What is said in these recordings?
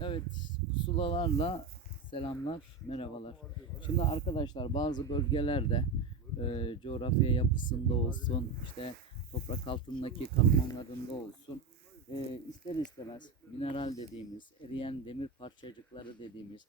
Evet, pusulalarla selamlar, merhabalar. Şimdi arkadaşlar bazı bölgelerde e, coğrafya yapısında olsun, işte toprak altındaki katmanlarında olsun, e, ister istemez mineral dediğimiz, eriyen demir parçacıkları dediğimiz,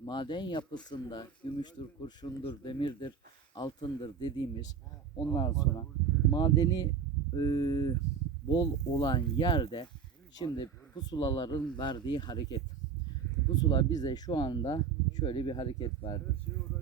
maden yapısında gümüştür, kurşundur, demirdir, altındır dediğimiz, ondan sonra madeni e, bol olan yerde şimdi pusulaların verdiği hareket. Pusula bize şu anda şöyle bir hareket verdi.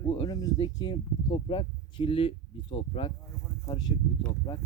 Bu önümüzdeki toprak kirli bir toprak, karışık bir toprak.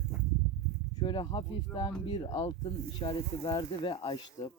Şöyle hafiften bir altın işareti verdi ve açtı.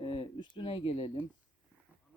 Ee, üstüne gelelim.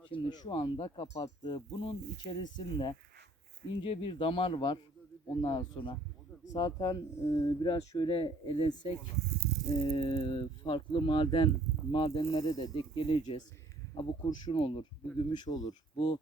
Şimdi şu anda kapattı. Bunun içerisinde ince bir damar var. Ondan sonra zaten e, biraz şöyle elensek e, farklı maden madenlere de denk geleceğiz. Ha, bu kurşun olur, bu gümüş olur, bu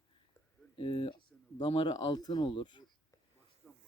e, damarı altın olur.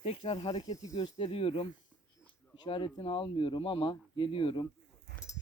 Tekrar hareketi gösteriyorum. İşaretini almıyorum ama geliyorum.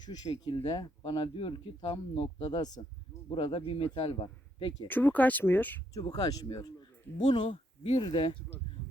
Şu şekilde bana diyor ki tam noktadasın. Burada bir metal var. Peki Çubuk açmıyor. çubuk açmıyor. Bunu bir de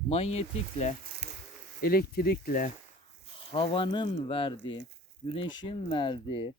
manyetikle, elektrikle, havanın verdiği, güneşin verdiği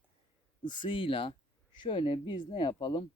ısıyla şöyle biz ne yapalım?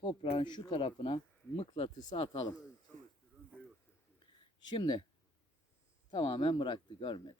Toprağın şu tarafına mıknatısı atalım. Şimdi tamamen bıraktı görmedi.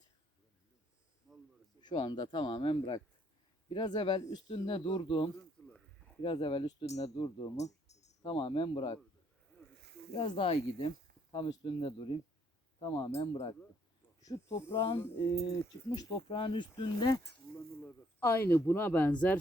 Şu anda tamamen bıraktı. Biraz evvel üstünde durduğum biraz evvel üstünde durduğumu tamamen bıraktı. Biraz daha gideyim. Tam üstünde durayım. Tamamen bıraktı. Şu toprağın e, çıkmış toprağın üstünde aynı buna benzer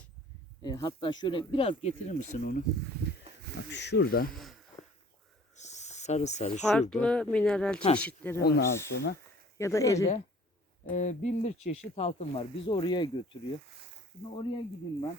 e, hatta şöyle biraz getirir misin onu? Bak şurada sarı sarı şurada. Farklı mineral çeşitleri Ondan var. sonra Ya da eri. e, bin bir çeşit altın var. Bizi oraya götürüyor. Şimdi oraya gideyim ben.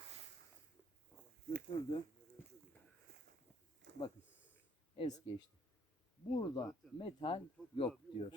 Götürdü. Bakın. Es geçti. Burada metal yok diyor.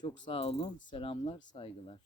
Çok sağ olun. Selamlar, saygılar.